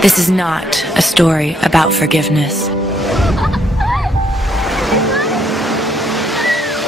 This is not a story about forgiveness.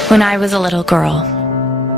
When I was a little girl,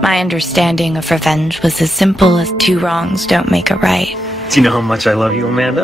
my understanding of revenge was as simple as two wrongs don't make a right. Do you know how much I love you, Amanda?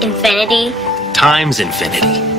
Infinity. Times infinity.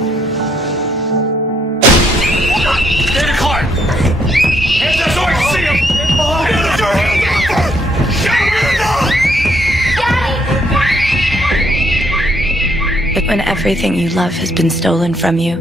But when everything you love has been stolen from you,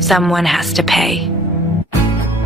someone has to pay.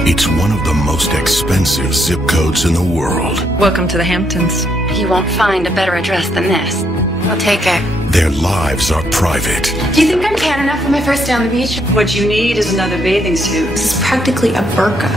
It's one of the most expensive zip codes in the world. Welcome to the Hamptons. You won't find a better address than this. I'll take it. Their lives are private. Do you think I'm tan enough for my first day on the beach? What you need is another bathing suit. This is practically a burqa.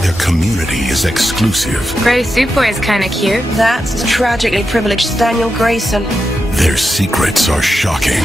Their community is exclusive. Gray Suit Boy is kind of cute. That's the tragically privileged Daniel Grayson. Their secrets are shocking.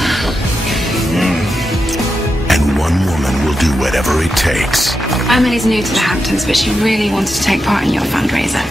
And one woman will do whatever it takes Emily's new to the Hamptons, but she really wanted to take part in your fundraiser.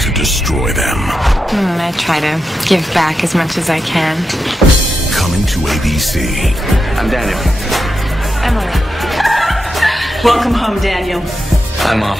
to destroy them. Hmm, I try to give back as much as I can. Coming to ABC. I'm Daniel. Emily. Welcome home, Daniel. Hi, Mom.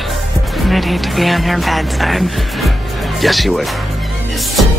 I'd hate to be on her bad side. Yes, you would.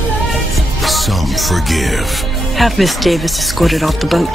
Some forgive. Have Miss Davis escorted off the boat.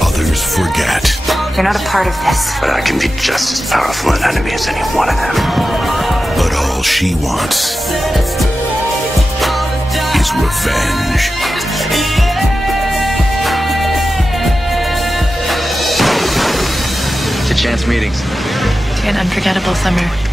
Others forget. You're not a part of this. But I can be just as powerful an enemy as any one of them. But all she wants is revenge. To chance meetings. To an unforgettable summer.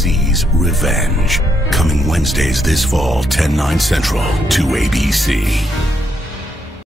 ABC's Revenge. Coming Wednesdays this fall, 10 9 Central to ABC.